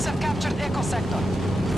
Troops have captured Echo Sector.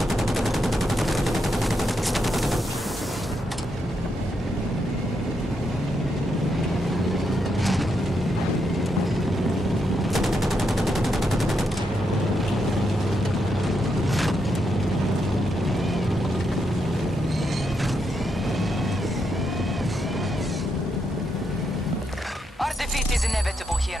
Our defeat is inevitable here,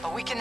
but we can